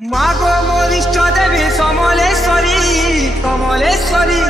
মাগো বরিষ্ঠ দেবী সমলেশ্বরী কমলেশ্বরী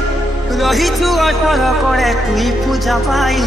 রহিছু অটল করে তুই পূজা পাই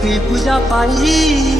তুই পূজা পাই।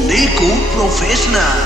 দেখো প্রফেশনাল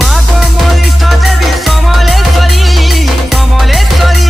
মাগো বরিষ্ঠ দেবী সমলেশ্বরী কমলেশ্বরী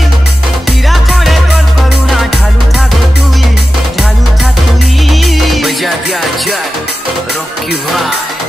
তীরা করে তোর করুণা ঢালু থাকো তুই ঢালু থাক তুই। বেজা দিয়া যায় রকি ভাই।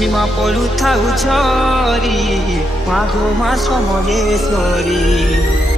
ମହିମା ପଡ଼ୁଥାଉ ଛରି ମାଘ ମାସ ମଗେଶ୍ୱରୀ